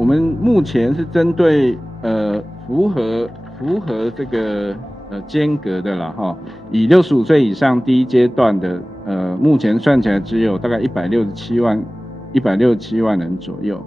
我们目前是针对呃符合符合这个呃间隔的啦哈，以六十五岁以上第一阶段的呃，目前算起来只有大概一百六十七万一百六十七万人左右。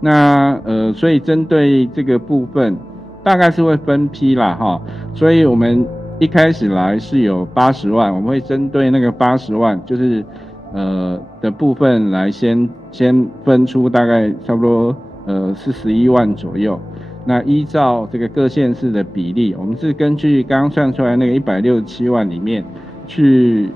那呃，所以针对这个部分，大概是会分批啦哈，所以我们一开始来是有八十万，我们会针对那个八十万，就是呃的部分来先先分出大概差不多呃四十一万左右。那依照这个各县市的比例，我们是根据刚刚算出来那个一百六十七万里面去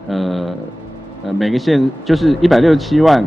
呃呃每个县就是一百六十七万。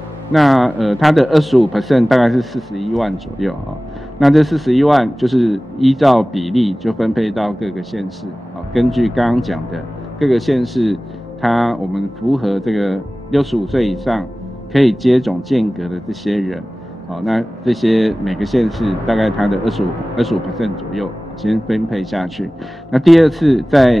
那呃，它的二十五 percent 大概是四十一万左右啊。那这四十一万就是依照比例就分配到各个县市啊。根据刚刚讲的各个县市，它我们符合这个六十五岁以上可以接种间隔的这些人，好，那这些每个县市大概它的二十五二十五%左右先分配下去。那第二次再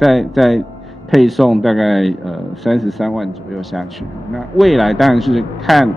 再再。配送大概呃三十三万左右下去，那未来当然是看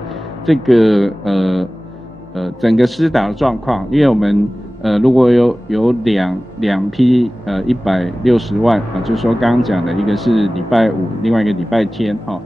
这个呃呃整个施打的状况，因为我们呃如果有有两两批呃一百六十万啊，就是说刚刚讲的一个是礼拜五，另外一个礼拜天哈，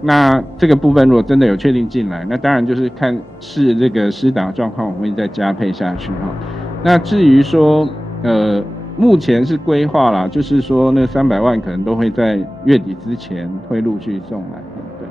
那这个部分如果真的有确定进来，那当然就是看是这个施打状况，我们会再加配下去哈。那至于说呃。目前是规划啦，就是说那三百万可能都会在月底之前会陆续送来，对。